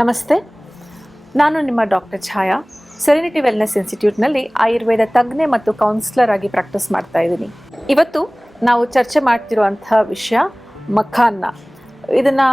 ನಮಸ್ತೆ. ನಾನು ನಿಮ್ಮ ಡಾಕ್ಟರ್ ಛಾಯಾ. ಸೆರೆನಿಟಿ ವೆಲ್ನೆಸ್ ಇನ್ಸ್ಟಿಟ್ಯೂಟ್ನಲ್ಲಿ ಆಯುರ್ವೇದ ತಜ್ಞೆ ಮತ್ತು ಕೌನ್ಸಿಲರ್ ಆಗಿ ಪ್ರಾಕ್ಟೀಸ್ ಮಾಡ್ತಾ ಇದ್ದೀನಿ. ಇವತ್ತು ನಾವು ಚರ್ಚೆ ಮಾಡ್ತಿರುವಂತಹ ವಿಷಯ ಮಖಾನ್ನ. ಇದನ್ನು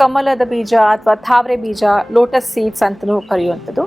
ಕಮಲದ ಬೀಜ ಅಥವಾ ಥಾವ್ರೆ ಬೀಜ ಲೋಟಸ್ ಸೀಡ್ಸ್ ಅಂತಲೂ ಕರೆಯುವಂಥದ್ದು.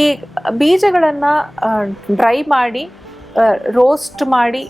ಈ ಬೀಜಗಳನ್ನು ಡ್ರೈ ಮಾಡಿ ರೋಸ್ಟ್ ಮಾಡಿ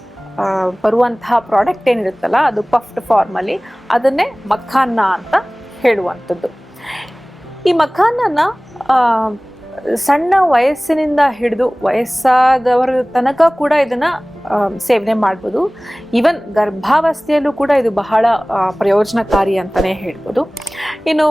ಬರುವಂತಹ ಪ್ರಾಡಕ್ಟ್ ಏನಿರುತ್ತಲ್ಲ, ಅದು ಪಫ್ಡ್ ಫಾರ್ಮಲ್ಲಿ ಅದನ್ನೇ ಮಖಾನ್ನ ಅಂತ ಹೇಳುವಂಥದ್ದು. ಈ ಮಖಾನನ್ನ ಸಣ್ಣ ವಯಸ್ಸಿನಿಂದ ಹಿಡಿದು ವಯಸ್ಸಾದವರ ತನಕ ಕೂಡ ಇದನ್ನ ಸೇವನೆ ಮಾಡ್ಬೋದು. ಈವನ್ ಗರ್ಭಾವಸ್ಥೆಯಲ್ಲೂ ಕೂಡ ಇದು ಬಹಳ ಪ್ರಯೋಜನಕಾರಿ ಅಂತಲೇ ಹೇಳ್ಬೋದು. ಇನ್ನು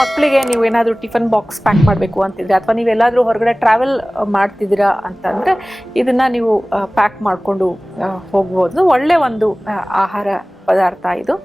ಮಕ್ಕಳಿಗೆ ನೀವು ಏನಾದರೂ ಟಿಫನ್ ಬಾಕ್ಸ್ ಪ್ಯಾಕ್ ಮಾಡಬೇಕು ಅಂತಿದ್ರೆ, ಅಥವಾ ನೀವೆಲ್ಲಾದರೂ ಹೊರಗಡೆ ಟ್ರಾವೆಲ್ ಮಾಡ್ತಿದ್ದೀರಾ ಅಂತಂದರೆ, ಇದನ್ನು ನೀವು ಪ್ಯಾಕ್ ಮಾಡಿಕೊಂಡು ಹೋಗ್ಬೋದು. ಒಳ್ಳೆಯ ಒಂದು ಆಹಾರ ಪದಾರ್ಥ ಇದು.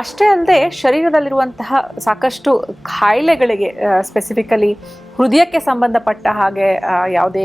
ಅಷ್ಟೇ ಅಲ್ಲದೆ ಶರೀರದಲ್ಲಿರುವಂತಹ ಸಾಕಷ್ಟು ಕಾಯಿಲೆಗಳಿಗೆ ಸ್ಪೆಸಿಫಿಕಲಿ ಹೃದಯಕ್ಕೆ ಸಂಬಂಧಪಟ್ಟ ಹಾಗೆ ಯಾವುದೇ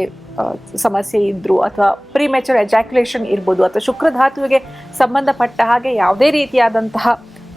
ಸಮಸ್ಯೆ ಇದ್ದರೂ ಅಥವಾ ಪ್ರಿಮೆಚರ್ ಎಜಾಕ್ಯುಲೇಷನ್ ಇರ್ಬೋದು ಅಥವಾ ಶುಕ್ರಧಾತುವಿಗೆ ಸಂಬಂಧಪಟ್ಟ ಹಾಗೆ ಯಾವುದೇ ರೀತಿಯಾದಂತಹ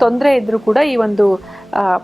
ತೊಂದರೆ ಇದ್ದರೂ ಕೂಡ ಈ ಒಂದು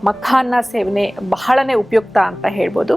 ಮಖಾನ್ನ ಸೇವನೆ ಬಹಳನೇ ಉಪಯುಕ್ತ ಅಂತ ಹೇಳ್ಬೋದು.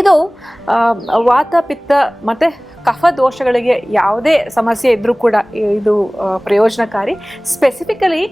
ಇದು ವಾತ, ಪಿತ್ತ ಮತ್ತು ಕಫ ದೋಷಗಳಿಗೆ ಯಾವುದೇ ಸಮಸ್ಯೆ ಇದ್ದರೂ ಕೂಡ ಇದು ಪ್ರಯೋಜನಕಾರಿ. ಸ್ಪೆಸಿಫಿಕಲಿ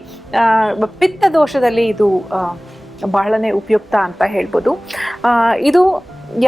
ಪಿತ್ತ ದೋಷದಲ್ಲಿ ಇದು ಬಹಳನೇ ಉಪಯುಕ್ತ ಅಂತ ಹೇಳ್ಬೋದು. ಇದು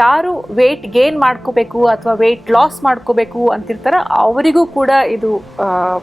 ಯಾರು ವೆಯ್ಟ್ ಗೇನ್ ಮಾಡ್ಕೋಬೇಕು ಅಥವಾ ವೆಯ್ಟ್ ಲಾಸ್ ಮಾಡ್ಕೋಬೇಕು ಅಂತಿರ್ತಾರ ಅವರಿಗೂ ಕೂಡ ಇದು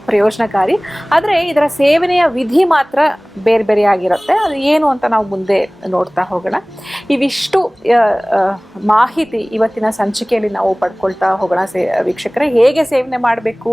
ಪ್ರಯೋಜನಕಾರಿ. ಆದರೆ ಇದರ ಸೇವನೆಯ ವಿಧಿ ಮಾತ್ರ ಬೇರೆ ಬೇರೆ ಆಗಿರುತ್ತೆ. ಅದು ಏನು ಅಂತ ನಾವು ಮುಂದೆ ನೋಡ್ತಾ ಹೋಗೋಣ. ಇವಿಷ್ಟು ಮಾಹಿತಿ ಇವತ್ತಿನ ಸಂಚಿಕೆಯಲ್ಲಿ ನಾವು ಪಡ್ಕೊಳ್ತಾ ಹೋಗೋಣ ಸೇ, ವೀಕ್ಷಕರೇ. ಹೇಗೆ ಸೇವನೆ ಮಾಡಬೇಕು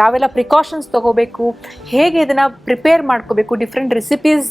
ಯಾವೆಲ್ಲ ಪ್ರಿಕಾಷನ್ಸ್ ತಗೋಬೇಕು, ಹೇಗೆ ಇದನ್ನು ಪ್ರಿಪೇರ್ ಮಾಡ್ಕೋಬೇಕು ಡಿಫ್ರೆಂಟ್ ರೆಸಿಪೀಸ್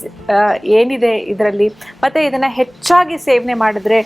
ಏನಿದೆ ಇದರಲ್ಲಿ. ಮತ್ತು ಇದನ್ನು ಹೆಚ್ಚಾಗಿ ಸೇವನೆ ಮಾಡಿದ್ರೆ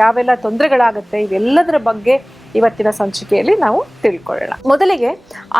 ಯಾವೆಲ್ಲ ತೊಂದರೆಗಳಾಗುತ್ತೆ, ಇವೆಲ್ಲದರ ಬಗ್ಗೆ ಇವತ್ತಿನ ಸಂಚಿಕೆಯಲ್ಲಿ ನಾವು ತಿಳ್ಕೊಳ್ಳೋಣ. ಮೊದಲಿಗೆ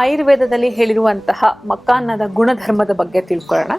ಆಯುರ್ವೇದದಲ್ಲಿ ಹೇಳಿರುವಂತಹ ಮಕಾನ್ನದ ಗುಣಧರ್ಮದ ಬಗ್ಗೆ ತಿಳ್ಕೊಳ್ಳೋಣ.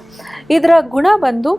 ಇದರ ಗುಣ ಬಂದು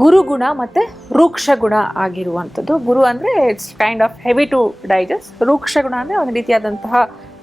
ಗುರುಗುಣ ಮತ್ತು ರೂಕ್ಷ ಗುಣ ಆಗಿರುವಂಥದ್ದು. ಗುರು ಅಂದರೆ it's kind of heavy to digest ರೂಕ್ಷ ಗುಣ ಅಂದರೆ ಒಂದು ರೀತಿಯಾದಂತಹ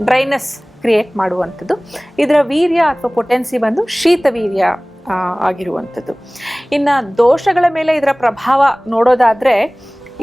ಡ್ರೈನೆಸ್ ಕ್ರಿಯೇಟ್ ಮಾಡುವಂಥದ್ದು. ಇದರ ವೀರ್ಯ ಅಥವಾ ಪೊಟೆನ್ಸಿ ಬಂದು ಶೀತ ವೀರ್ಯ ಆಗಿರುವಂಥದ್ದು. ಇನ್ನು ದೋಷಗಳ ಮೇಲೆ ಇದರ ಪ್ರಭಾವ ನೋಡೋದಾದರೆ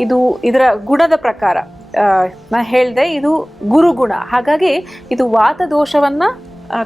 ಇದು ಇದರ ಗುಣದ ಪ್ರಕಾರ ನಾನು ಹೇಳಿದೆ ಇದು ಗುರುಗುಣ. ಹಾಗಾಗಿ ಇದು ವಾತ ದೋಷವನ್ನು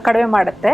ಕಡಿಮೆ ಮಾಡುತ್ತೆ.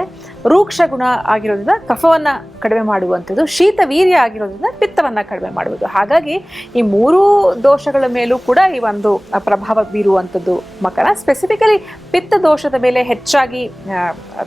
ರೂಕ್ಷ ಗುಣ ಆಗಿರೋದ್ರಿಂದ ಕಫವನ್ನು ಕಡಿಮೆ ಮಾಡುವಂಥದ್ದು. ಶೀತ ವೀರ್ಯ ಆಗಿರೋದ್ರಿಂದ ಪಿತ್ತವನ್ನು ಕಡಿಮೆ ಮಾಡುವುದು. ಹಾಗಾಗಿ ಈ ಮೂರೂ ದೋಷಗಳ ಮೇಲೂ ಕೂಡ ಈ ಒಂದು ಪ್ರಭಾವ ಬೀರುವಂಥದ್ದು ಮಕರ. ಸ್ಪೆಸಿಫಿಕಲಿ ಪಿತ್ತ ದೋಷದ ಮೇಲೆ ಹೆಚ್ಚಾಗಿ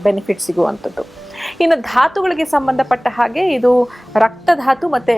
ಬೆನಿಫಿಟ್ ಸಿಗುವಂಥದ್ದು. ಇನ್ನು ಧಾತುಗಳಿಗೆ ಸಂಬಂಧಪಟ್ಟ ಹಾಗೆ ಇದು ರಕ್ತ ಧಾತು ಮತ್ತು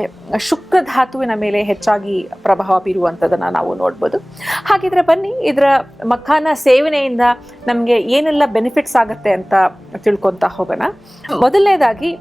ಶುಕ್ರ ಧಾತುವಿನ ಮೇಲೆ ಹೆಚ್ಚಾಗಿ ಪ್ರಭಾವ ಬೀರುವಂಥದ್ದನ್ನು ನಾವು ನೋಡ್ಬೋದು. ಹಾಗಿದ್ರೆ ಬನ್ನಿ, ಇದರ ಮಖಾನ ಸೇವನೆಯಿಂದ ನಮಗೆ ಏನೆಲ್ಲ ಬೆನಿಫಿಟ್ಸ್ ಆಗುತ್ತೆ ಅಂತ ತಿಳ್ಕೊತಾ ಹೋಗೋಣ. ಮೊದಲನೇದಾಗಿ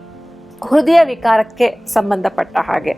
ಹೃದಯ ವಿಕಾರಕ್ಕೆ ಸಂಬಂಧಪಟ್ಟ ಹಾಗೆ.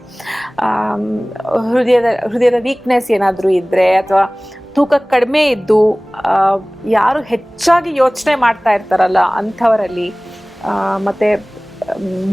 ಹೃದಯದ ಹೃದಯದ ವೀಕ್ನೆಸ್ ಏನಾದರೂ ಇದ್ದರೆ ಅಥವಾ ತೂಕ ಕಡಿಮೆ ಇದ್ದು ಯಾರು ಹೆಚ್ಚಾಗಿ ಯೋಚನೆ ಮಾಡ್ತಾ ಇರ್ತಾರಲ್ಲ ಅಂಥವರಲ್ಲಿ ಮತ್ತೆ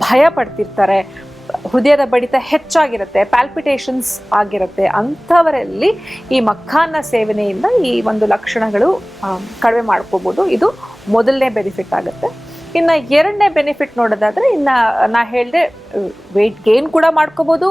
ಭಯ ಪಡ್ತಿರ್ತಾರೆ. ಹೃದಯದ ಬಡಿತ ಹೆಚ್ಚಾಗಿರುತ್ತೆ ಪ್ಯಾಲ್ಪಿಟೇಷನ್ಸ್ ಆಗಿರುತ್ತೆ, ಅಂಥವರಲ್ಲಿ ಈ ಮಖಾನ ಸೇವನೆಯಿಂದ ಈ ಒಂದು ಲಕ್ಷಣಗಳು ಕಡಿಮೆ ಮಾಡ್ಕೋಬೋದು. ಇದು ಮೊದಲನೇ ಬೆನಿಫಿಟ್ ಆಗುತ್ತೆ. ಇನ್ನು ಎರಡನೇ ಬೆನಿಫಿಟ್ ನೋಡೋದಾದರೆ, ಇನ್ನು ನಾ ಹೇಳಿದೆ ವೆಯ್ಟ್ ಗೇನ್ ಕೂಡ ಮಾಡ್ಕೋಬೋದು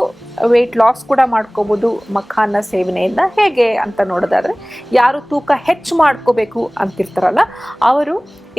ವೆಯ್ಟ್ ಲಾಸ್ ಕೂಡ ಮಾಡ್ಕೋಬೋದು, ಮಖಾನ ಸೇವನೆಯಿಂದ ಹೇಗೆ ಅಂತ ನೋಡೋದಾದರೆ, ಯಾರು ತೂಕ ಹೆಚ್ಚು ಮಾಡ್ಕೋಬೇಕು ಅಂತಿರ್ತಾರಲ್ಲ, ಅವರು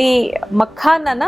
ಈ ಮಖಾನನ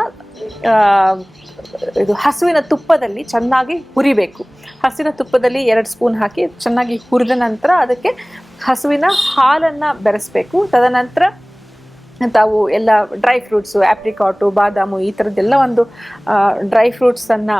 ಇದು ಹಸುವಿನ ತುಪ್ಪದಲ್ಲಿ ಚೆನ್ನಾಗಿ ಹುರಿಬೇಕು. ಹಸುವಿನ ತುಪ್ಪದಲ್ಲಿ ಎರಡು ಸ್ಪೂನ್ ಹಾಕಿ ಚೆನ್ನಾಗಿ ಹುರಿದ ನಂತರ ಅದಕ್ಕೆ ಹಸುವಿನ ಹಾಲನ್ನು ಬೆರೆಸಬೇಕು. ತದನಂತರ ತಾವು ಎಲ್ಲ ಡ್ರೈ ಫ್ರೂಟ್ಸು ಆಪ್ರಿಕಾಟು ಬಾದಾಮು ಈ ಥರದ್ದೆಲ್ಲ ಒಂದು ಡ್ರೈ ಫ್ರೂಟ್ಸನ್ನು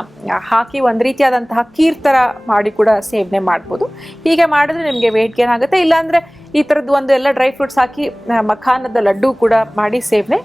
ಹಾಕಿ ಒಂದು ರೀತಿಯಾದಂತಹ ಕೀರ್ ಥರ ಮಾಡಿ ಕೂಡ ಸೇವನೆ ಮಾಡ್ಬೋದು. ಹೀಗೆ ಮಾಡಿದ್ರೆ ನಿಮಗೆ ವೆಯ್ಟ್ ಗೇನ್ ಆಗುತ್ತೆ. ಇಲ್ಲಾಂದರೆ ಈ ಥರದ್ದು ಒಂದು ಎಲ್ಲ ಡ್ರೈ ಫ್ರೂಟ್ಸ್ ಹಾಕಿ ಮಖಾನದ ಲಡ್ಡು ಕೂಡ ಮಾಡಿ ಸೇವನೆ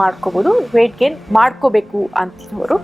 ಮಾಡ್ಕೋಬೋದು. ವೆಯ್ಟ್ ಗೇನ್ ಮಾಡ್ಕೋಬೇಕು ಅಂತವರು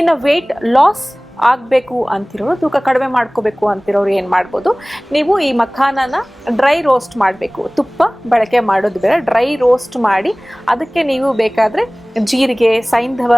ಇನ್ನು ವೆಯ್ಟ್ ಲಾಸ್ ಆಗಬೇಕು ಅಂತಿರೋರು, ತೂಕ ಕಡಿಮೆ ಮಾಡ್ಕೋಬೇಕು ಅಂತಿರೋರು ಏನು ಮಾಡ್ಬೋದು? ನೀವು ಈ ಮಖಾನನ ಡ್ರೈ ರೋಸ್ಟ್ ಮಾಡಬೇಕು. ತುಪ್ಪ ಬಳಕೆ ಮಾಡೋದು ಬೇರೆ. ಡ್ರೈ ರೋಸ್ಟ್ ಮಾಡಿ ಅದಕ್ಕೆ ನೀವು ಬೇಕಾದರೆ ಜೀರಿಗೆ, ಸೈಂಧವ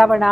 ಲವಣ,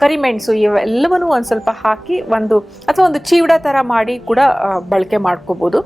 ಕರಿಮೆಣಸು ಇವೆಲ್ಲವನ್ನೂ ಒಂದು ಸ್ವಲ್ಪ ಹಾಕಿ ಒಂದು, ಅಥವಾ ಒಂದು ಚೀವಡ ಥರ ಮಾಡಿ ಕೂಡ ಬಳಕೆ ಮಾಡ್ಕೋಬೋದು.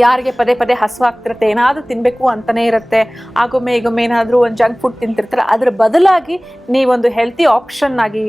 ಯಾರಿಗೆ ಪದೇ ಪದೇ ಹಸುವಾಗ್ತಿರುತ್ತೆ, ಏನಾದರೂ ತಿನ್ನಬೇಕು ಅಂತಲೇ ಇರುತ್ತೆ, ಆಗೊಮ್ಮೆ ಈಗೊಮ್ಮೆ ಏನಾದರೂ ಒಂದು ಜಂಕ್ ಫುಡ್ ತಿಂತಿರ್ತಾರೆ, ಅದರ ಬದಲಾಗಿ ನೀವೊಂದು ಹೆಲ್ತಿ ಆಪ್ಷನ್ ಆಗಿ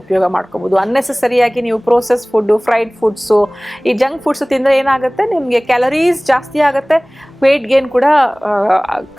ಉಪಯೋಗ ಮಾಡ್ಕೋಬೋದು. ಅನ್ನೆಸೆಸರಿಯಾಗಿ ನೀವು ಪ್ರೋಸೆಸ್ ಫುಡ್ಡು ಫ್ರೈಡ್ ಫುಡ್ಸು ಈ ಜಂಕ್ ಫುಡ್ಸು ತಿಂದರೆ ಏನಾಗುತ್ತೆ, ನಿಮಗೆ ಕ್ಯಾಲರೀಸ್ ಜಾಸ್ತಿ ಆಗುತ್ತೆ ವೆಯ್ಟ್ ಗೇನ್ ಕೂಡ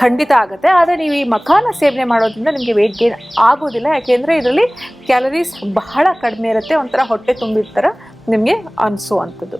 ಖಂಡಿತ ಆಗುತ್ತೆ. ಆದರೆ ನೀವು ಈ ಮಖಾನ ಸೇವನೆ ಮಾಡೋದ್ರಿಂದ ನಿಮಗೆ ವೆಯ್ಟ್ ಗೇನ್ ಆಗೋದಿಲ್ಲ. ಯಾಕೆಂದರೆ ಇದರಲ್ಲಿ ಕ್ಯಾಲರೀಸ್ ಬಹಳ ಕಡಿಮೆ ಇರುತ್ತೆ, ಒಂಥರ ಹೊಟ್ಟೆ ತುಂಬಿರ್ತಾರ. ನಿಮಗೆ ಅನಿಸುವಂಥದ್ದು.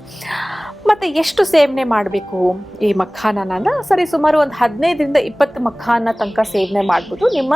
ಮತ್ತು ಎಷ್ಟು ಸೇವನೆ ಮಾಡಬೇಕು ಈ ಮಖಾನನ ಸರಿ, ಸುಮಾರು ಒಂದು ಹದಿನೈದರಿಂದ ಇಪ್ಪತ್ತು ಮಖಾನ ತನಕ ಸೇವನೆ ಮಾಡ್ಬೋದು. ನಿಮ್ಮ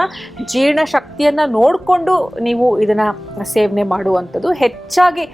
ಜೀರ್ಣ ಶಕ್ತಿಯನ್ನು ನೋಡಿಕೊಂಡು ನೀವು ಇದನ್ನು ಸೇವನೆ ಮಾಡುವಂಥದ್ದು. ಹೆಚ್ಚಾಗಿ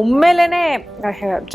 ಒಮ್ಮೆಲೇ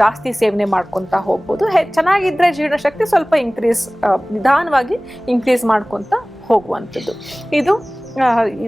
ಜಾಸ್ತಿ ಸೇವನೆ ಮಾಡ್ಕೊತಾ ಹೋಗ್ಬೋದು. ಹೆ ಚೆನ್ನಾಗಿದ್ದರೆ ಜೀರ್ಣಶಕ್ತಿ ಸ್ವಲ್ಪ ಇನ್ಕ್ರೀಸ್ ನಿಧಾನವಾಗಿ ಇನ್ಕ್ರೀಸ್ ಮಾಡ್ಕೊತ ಹೋಗುವಂಥದ್ದು. ಇದು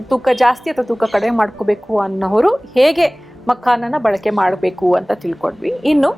ತೂಕ ಜಾಸ್ತಿ ಅಥವಾ ತೂಕ ಕಡಿಮೆ ಮಾಡ್ಕೋಬೇಕು ಅನ್ನೋರು ಹೇಗೆ ಮಖಾನನ ಬಳಕೆ ಮಾಡಬೇಕು ಅಂತ ತಿಳ್ಕೊಂಡ್ವಿ. ಇನ್ನು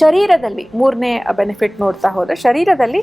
ಶರೀರದಲ್ಲಿ ಮೂರನೇ ಬೆನಿಫಿಟ್ ನೋಡ್ತಾ ಹೋದರೆ ಶರೀರದಲ್ಲಿ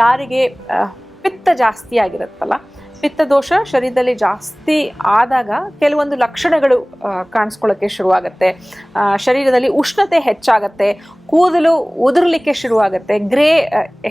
ಯಾರಿಗೆ ಪಿತ್ತ ಜಾಸ್ತಿ ಆಗಿರುತ್ತಲ್ಲ, ಪಿತ್ತ ದೋಷ ಶರೀರದಲ್ಲಿ ಜಾಸ್ತಿ ಆದಾಗ ಕೆಲವೊಂದು ಲಕ್ಷಣಗಳು ಕಾಣಿಸ್ಕೊಳ್ಳೋಕ್ಕೆ ಶುರುವಾಗುತ್ತೆ. ಶರೀರದಲ್ಲಿ ಉಷ್ಣತೆ ಹೆಚ್ಚಾಗತ್ತೆ ಕೂದಲು ಉದುರಲಿಕ್ಕೆ ಶುರುವಾಗುತ್ತೆ, ಗ್ರೇ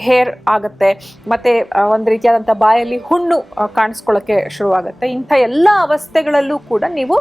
ಹೇರ್ ಆಗುತ್ತೆ, ಮತ್ತು ಒಂದು ರೀತಿಯಾದಂಥ ಬಾಯಲ್ಲಿ ಹುಣ್ಣು ಕಾಣಿಸ್ಕೊಳ್ಳೋಕ್ಕೆ ಶುರುವಾಗುತ್ತೆ. ಇಂಥ ಎಲ್ಲ ಅವಸ್ಥೆಗಳಲ್ಲೂ ಕೂಡ ನೀವು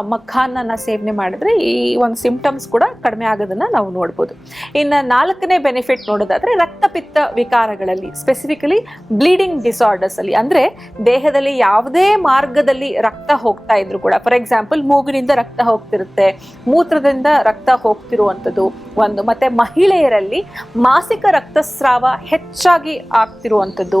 ಮಖಾನನ ಸೇವನೆ ಮಾಡಿದ್ರೆ ಈ ಒಂದು ಸಿಂಪ್ಟಮ್ಸ್ ಕೂಡ ಕಡಿಮೆ ಆಗೋದನ್ನು ನಾವು ನೋಡ್ಬೋದು. ಇನ್ನು ನಾಲ್ಕನೇ ಬೆನಿಫಿಟ್ ನೋಡೋದಾದರೆ ರಕ್ತಪಿತ್ತ ವಿಕಾರಗಳಲ್ಲಿ ಸ್ಪೆಸಿಫಿಕಲಿ ಬ್ಲೀಡಿಂಗ್ ಡಿಸಾರ್ಡರ್ಸಲ್ಲಿ ಅಂದರೆ ದೇಹದಲ್ಲಿ ಯಾವುದೇ ಮಾರ್ಗದಲ್ಲಿ ರಕ್ತ ಹೋಗ್ತಾ ಇದ್ರು ಕೂಡ ಫಾರ್ ಎಕ್ಸಾಂಪಲ್ ಮೂಗಿನಿಂದ ರಕ್ತ ಹೋಗ್ತಿರುತ್ತೆ, ಮೂತ್ರದಿಂದ ರಕ್ತ ಹೋಗ್ತಿರುವಂಥದ್ದು, ಒಂದು ಮತ್ತೆ ಮಹಿಳೆಯರಲ್ಲಿ ಮಾಸಿಕ ರಕ್ತಸ್ರಾವ ಹೆಚ್ಚಾಗಿ ಆಗ್ತಿರುವಂಥದ್ದು.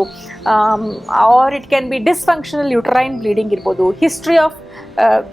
Or it can be dysfunctional uterine bleeding ಇರ್ಬೋದು ಹಿಸ್ಟ್ರಿ ಆಫ್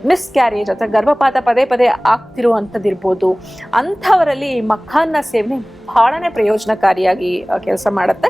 ಮಿಸ್ ಕ್ಯಾರೇಜ್ ಅಥವಾ ಗರ್ಭಪಾತ ಪದೇ ಪದೇ ಆಗ್ತಿರುವಂಥದ್ದಿರ್ಬೋದು. ಅಂಥವರಲ್ಲಿ ಮಖಾನ್ನ ಸೇವನೆ ಭಾಳನೇ ಪ್ರಯೋಜನಕಾರಿಯಾಗಿ ಕೆಲಸ ಮಾಡುತ್ತೆ.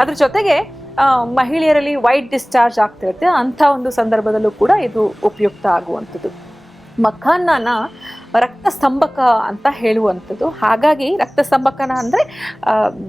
ಅದ್ರ ಜೊತೆಗೆ ಮಹಿಳೆಯರಲ್ಲಿ ವೈಟ್ ಡಿಸ್ಚಾರ್ಜ್ ಆಗ್ತಿರುತ್ತೆ. ಅಂಥ ಒಂದು ಸಂದರ್ಭದಲ್ಲೂ ಕೂಡ ಇದು ಉಪಯುಕ್ತ ಆಗುವಂಥದ್ದು. ಮಖಾನ್ನನ ರಕ್ತಸ್ತಂಭಕ ಅಂತ ಹೇಳುವಂಥದ್ದು. ಹಾಗಾಗಿ ರಕ್ತಸ್ತಂಭಕನ ಅಂದರೆ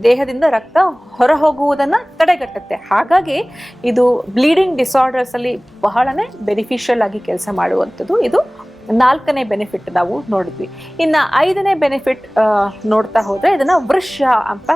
ದೇಹದಿಂದ ರಕ್ತ ಹೊರ ಹೋಗುವುದನ್ನು ತಡೆಗಟ್ಟುತ್ತೆ. ಹಾಗಾಗಿ ಇದು ಬ್ಲೀಡಿಂಗ್ ಡಿಸಾರ್ಡರ್ಸಲ್ಲಿ ಬಹಳನೇ ಬೆನಿಫಿಷಿಯಲ್ ಆಗಿ ಕೆಲಸ ಮಾಡುವಂಥದ್ದು. ಇದು ನಾಲ್ಕನೇ ಬೆನಿಫಿಟ್ ನಾವು ನೋಡಿದ್ವಿ. ಇನ್ನು ಐದನೇ ಬೆನಿಫಿಟ್ ನೋಡ್ತಾ ಹೋದರೆ ಇದನ್ನು ವೃಷ ಅಂತ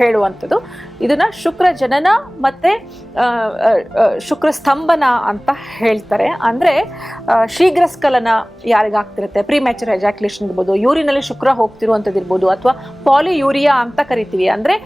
ಹೇಳುವಂಥದ್ದು. ಇದನ್ನ ಶುಕ್ರ ಜನನ ಮತ್ತೆ ಶುಕ್ರ ಸ್ತಂಭನ ಅಂತ ಹೇಳ್ತಾರೆ. ಅಂದರೆ ಶೀಘ್ರ ಸ್ಖಲನ ಯಾರಿಗಾಗ್ತಿರುತ್ತೆ ಪ್ರಿಮ್ಯಾಚರ್ ಎಜಾಕ್ಯುಲೇಷನ್ ಇರ್ಬೋದು, ಯೂರಿನಲ್ಲಿ ಶುಕ್ರ ಹೋಗ್ತಿರುವಂಥದ್ದು ಇರ್ಬೋದು, ಅಥವಾ ಪಾಲಿ ಯೂರಿಯಾ ಅಂತ ಕರಿತೀವಿ. ಅಂದರೆ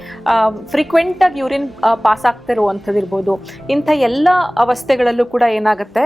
ಫ್ರೀಕ್ವೆಂಟಾಗಿ ಯೂರಿನ್ ಪಾಸ್ ಆಗ್ತಿರುವಂಥದ್ದು ಇರ್ಬೋದು. ಇಂಥ ಎಲ್ಲ ಅವಸ್ಥೆಗಳಲ್ಲೂ ಕೂಡ ಏನಾಗುತ್ತೆ?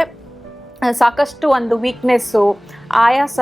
ಸಾಕಷ್ಟು ಒಂದು ವೀಕ್ನೆಸ್ಸು ಆಯಾಸ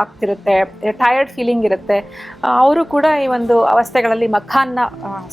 ಆಗ್ತಿರುತ್ತೆ ಟಯರ್ಡ್ ಫೀಲಿಂಗ್ ಇರುತ್ತೆ. ಅವರು ಕೂಡ ಈ ಒಂದು ಅವಸ್ಥೆಗಳಲ್ಲಿ ಮಖಾನ್ನ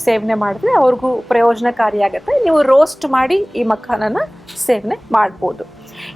ಸೇವನೆ ಮಾಡಿದ್ರೆ ಅವ್ರಿಗೂ ಪ್ರಯೋಜನಕಾರಿಯಾಗುತ್ತೆ. ನೀವು ರೋಸ್ಟ್ ಮಾಡಿ ಈ ಮಖಾನನ ಸೇವನೆ ಮಾಡ್ಬೋದು.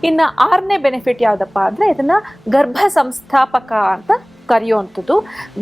ಇನ್ನು ಆರನೇ ಬೆನಿಫಿಟ್ ಯಾವುದಪ್ಪ ಅಂದರೆ, ಇದನ್ನು ಗರ್ಭ ಸಂಸ್ಥಾಪಕ ಅಂತ ಕರೆಯುವಂಥದ್ದು.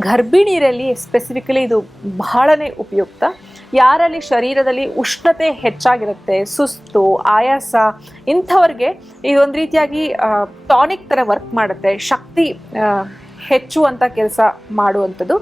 ಗರ್ಭಿಣಿಯರಲ್ಲಿ ಸ್ಪೆಸಿಫಿಕಲಿ ಇದು ಬಹಳನೇ ಉಪಯುಕ್ತ. ಯಾರಲ್ಲಿ ಶರೀರದಲ್ಲಿ ಉಷ್ಣತೆ ಹೆಚ್ಚಾಗಿರುತ್ತೆ, ಸುಸ್ತು, ಆಯಾಸ, ಇಂಥವ್ರಿಗೆ ಇದೊಂದು ರೀತಿಯಾಗಿ ಟಾನಿಕ್ ಥರ ವರ್ಕ್ ಮಾಡುತ್ತೆ, ಶಕ್ತಿ ಹೆಚ್ಚುವಂಥ ಕೆಲಸ ಮಾಡುವಂಥದ್ದು.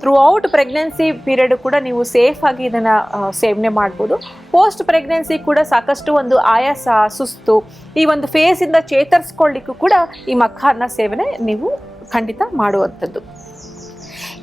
ಥ್ರೂ ಔಟ್ ಪ್ರೆಗ್ನೆನ್ಸಿ ಪೀರಿಯಡ್ ಕೂಡ ನೀವು ಸೇಫ್ ಆಗಿ ಇದನ್ನು ಸೇವನೆ ಮಾಡ್ಬೋದು. ಪೋಸ್ಟ್ ಪ್ರೆಗ್ನೆನ್ಸಿ ಕೂಡ ಸಾಕಷ್ಟು ಒಂದು ಆಯಾಸ, ಸುಸ್ತು ಈ ಒಂದು ಫೇಸಿಂದ ಚೇತರಿಸ್ಕೊಳ್ಳಿಕ್ಕೂ ಕೂಡ ಈ ಮಖಾನ್ನ ಸೇವನೆ ನೀವು ಖಂಡಿತ ಮಾಡುವಂಥದ್ದು.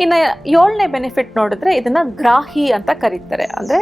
ಇನ್ನು ಏಳನೇ ಬೆನಿಫಿಟ್ ನೋಡಿದ್ರೆ ಇದನ್ನ ಗ್ರಾಹಿ ಅಂತ ಕರೀತಾರೆ. ಅಂದರೆ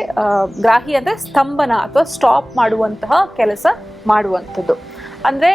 ಗ್ರಾಹಿ ಅಂದರೆ ಸ್ತಂಭನ ಅಥವಾ ಸ್ಟಾಪ್ ಮಾಡುವಂತಹ ಕೆಲಸ ಮಾಡುವಂಥದ್ದು. ಅಂದರೆ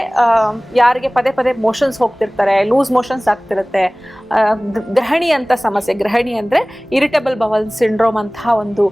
ಯಾರಿಗೆ ಪದೇ ಪದೇ ಮೋಷನ್ಸ್ ಹೋಗ್ತಿರ್ತಾರೆ ಲೂಸ್ ಮೋಷನ್ಸ್ ಆಗ್ತಿರುತ್ತೆ. ಗ್ರಹಣಿ ಅಂತ ಸಮಸ್ಯೆ. ಗ್ರಹಣಿ ಅಂದರೆ ಇರಿಟಬಲ್ ಬವಲ್ ಸಿಂಡ್ರೋಮ್ ಅಂತಹ ಒಂದು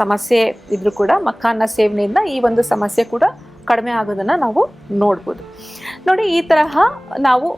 ಸಮಸ್ಯೆ ಇದ್ರೂ ಕೂಡ ಮಕ್ಕಾನ್ನ ಸೇವನೆಯಿಂದ ಈ ಒಂದು ಸಮಸ್ಯೆ ಕೂಡ ಕಡಿಮೆ ಆಗೋದನ್ನು ನಾವು ನೋಡ್ಬೋದು. ನೋಡಿ, ಈ ತರಹ ನಾವು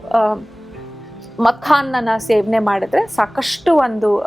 ಆ, ಮಖಾನ್ನನ ಸೇವನೆ ಮಾಡಿದ್ರೆ ಸಾಕಷ್ಟು ಒಂದು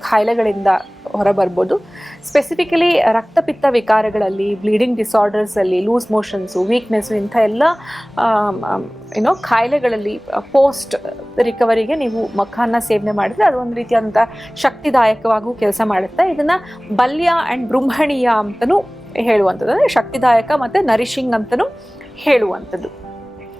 ಖಾಯಿಲೆಗಳಿಂದ ಹೊರ ಹೊರಬರ್ಬೋದು. ಸ್ಪೆಸಿಫಿಕಲಿ ರಕ್ತಪಿತ್ತ ವಿಕಾರಗಳಲ್ಲಿ ಬ್ಲೀಡಿಂಗ್ ಡಿಸಾರ್ಡರ್ಸಲ್ಲಿ ಲೂಸ್ ಮೋಷನ್ಸು ವೀಕ್ನೆಸ್ಸು ಇಂಥ ಎಲ್ಲ ಏನೋ ಕಾಯಿಲೆಗಳಲ್ಲಿ ಪೋಸ್ಟ್ ರಿಕವರಿಗೆ ನೀವು ಮಖಾನ್ನ ಸೇವನೆ ಮಾಡಿದ್ರೆ ಅದು ಒಂದು ರೀತಿಯಾದಂಥ ಶಕ್ತಿದಾಯಕವಾಗೂ ಕೆಲಸ ಮಾಡುತ್ತೆ. ಇದನ್ನು ಬಲ್ಯ ಆ್ಯಂಡ್ ಬೃಂಹಣೀಯ ಅಂತಲೂ ಹೇಳುವಂಥದ್ದು. ಅಂದರೆ ಶಕ್ತಿದಾಯಕ ಮತ್ತು ನರಿಶಿಂಗ್ ಅಂತಲೂ ಹೇಳುವಂಥದ್ದು.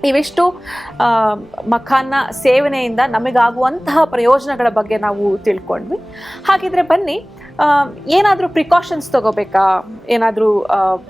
ಇವಿಷ್ಟು ಮಖಾನ್ನ ಸೇವನೆಯಿಂದ ನಮಗಾಗುವಂತಹ ಪ್ರಯೋಜನಗಳ ಬಗ್ಗೆ ನಾವು ತಿಳ್ಕೊಂಡ್ವಿ. ಹಾಗಿದ್ರೆ ಬನ್ನಿ ಏನಾದರೂ ಪ್ರಿಕಾಷನ್ಸ್ ತಗೋಬೇಕಾ? ಏನಾದರೂ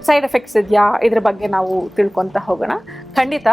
ಸೈಡ್ ಎಫೆಕ್ಟ್ಸ್ ಇದೆಯಾ? ಇದ್ರ ಬಗ್ಗೆ ನಾವು ತಿಳ್ಕೊತಾ ಹೋಗೋಣ. ಖಂಡಿತ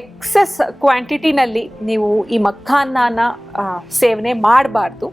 ಎಕ್ಸೆಸ್ ಕ್ವಾಂಟಿಟಿನಲ್ಲಿ ನೀವು ಈ ಮಕ್ಕಾನ್ನ ಸೇವನೆ ಮಾಡಬಾರ್ದು.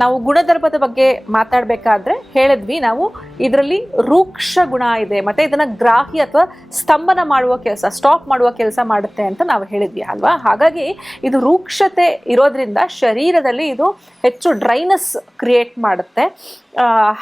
ನಾವು ಗುಣಧರ್ಮದ ಬಗ್ಗೆ ಮಾತಾಡಬೇಕಾದ್ರೆ ಹೇಳಿದ್ವಿ, ನಾವು ಇದರಲ್ಲಿ ರೂಕ್ಷ ಗುಣ ಇದೆ, ಮತ್ತು ಇದನ್ನು ಗ್ರಾಹಿ ಅಥವಾ ಸ್ತಂಭನ ಮಾಡುವ ಕೆಲಸ ಸ್ಟಾಪ್ ಮಾಡುವ ಕೆಲಸ ಮಾಡುತ್ತೆ ಅಂತ ನಾವು ಹೇಳಿದ್ವಿ ಅಲ್ವಾ? ಹಾಗಾಗಿ ಇದು ರೂಕ್ಷತೆ ಇರೋದ್ರಿಂದ ಶರೀರದಲ್ಲಿ ಇದು ಹೆಚ್ಚು ಡ್ರೈನಸ್ ಕ್ರಿಯೇಟ್ ಮಾಡುತ್ತೆ.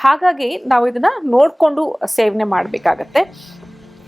ಹಾಗಾಗಿ ನಾವು ಇದನ್ನು ನೋಡಿಕೊಂಡು ಸೇವನೆ ಮಾಡಬೇಕಾಗತ್ತೆ.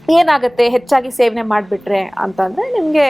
ಏನಾಗುತ್ತೆ? ಹೆಚ್ಚಾಗಿ ಸೇವನೆ ಮಾಡಿಬಿಟ್ರೆ ಅಂತಂದರೆ ನಿಮಗೆ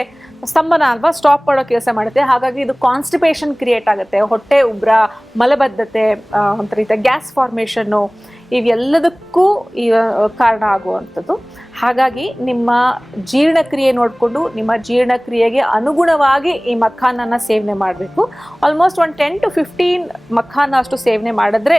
ಸ್ತಂಭನ ಅಲ್ವಾ ಸ್ಟಾಪ್ ಮಾಡೋ ಕೆಲಸ ಮಾಡುತ್ತೆ. ಹಾಗಾಗಿ ಇದು ಕಾನ್ಸ್ಟಿಪೇಷನ್ ಕ್ರಿಯೇಟ್ ಆಗುತ್ತೆ. ಹೊಟ್ಟೆ ಉಬ್ರ ಮಲಬದ್ಧತೆ ಅಂತ ರೀತಿಯ ಗ್ಯಾಸ್ ಫಾರ್ಮೇಷನ್ನು ಇವೆಲ್ಲದಕ್ಕೂ ಈ ಕಾರಣ ಆಗುವಂಥದ್ದು. ಹಾಗಾಗಿ ನಿಮ್ಮ ಜೀರ್ಣಕ್ರಿಯೆ ನೋಡಿಕೊಂಡು ನಿಮ್ಮ ಜೀರ್ಣಕ್ರಿಯೆಗೆ ಅನುಗುಣವಾಗಿ ಈ ಮಖಾನನ್ನು ಸೇವನೆ ಮಾಡಬೇಕು. ಆಲ್ಮೋಸ್ಟ್ ಒಂದು ಟೆನ್ ಟು ಫಿಫ್ಟೀನ್ ಮಖಾನ ಅಷ್ಟು ಸೇವನೆ ಮಾಡಿದ್ರೆ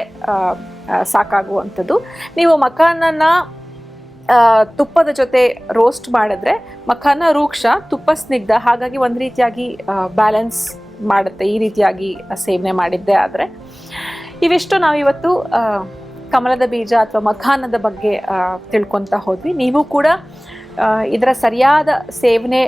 ಸಾಕಾಗುವಂಥದ್ದು. ನೀವು ಮಖಾನನ ಆ, ತುಪ್ಪದ ಜೊತೆ ರೋಸ್ಟ್ ಮಾಡಿದ್ರೆ ಮಖಾನ, ರೂಕ್ಷ, ತುಪ್ಪ ಸ್ನಿಗ್ಧ, ಹಾಗಾಗಿ ಒಂದು ರೀತಿಯಾಗಿ ಬ್ಯಾಲೆನ್ಸ್ ಮಾಡುತ್ತೆ. ಈ ರೀತಿಯಾಗಿ ಸೇವನೆ ಮಾಡಿದ್ದೆ ಆದರೆ. ಇವಿಷ್ಟು ನಾವಿವತ್ತು ಕಮಲದ ಬೀಜ ಅಥವಾ ಮಖಾನದ ಬಗ್ಗೆ ತಿಳ್ಕೊತಾ ಹೋದ್ವಿ. ನೀವು ಕೂಡ ಇದರ ಸರಿಯಾದ ಸೇವನೆ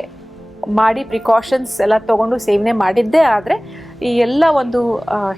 ಮಾಡಿ ಪ್ರಿಕಾಷನ್ಸ್ ಎಲ್ಲ ತಗೊಂಡು ಸೇವನೆ ಮಾಡಿದ್ದೇ ಆದರೆ ಈ ಎಲ್ಲ ಒಂದು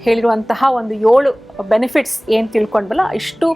ಹೇಳಿರುವಂತಹ ಒಂದು ಏಳು ಬೆನಿಫಿಟ್ಸ್ ಏನು ತಿಳ್ಕೊಂಡ್ವಲ್ಲ ಇಷ್ಟು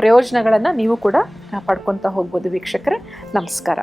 ಪ್ರಯೋಜನಗಳನ್ನು ನೀವು ಕೂಡ ಪಡ್ಕೊತಾ ಹೋಗ್ಬೋದು ವೀಕ್ಷಕರೇ. ನಮಸ್ಕಾರ.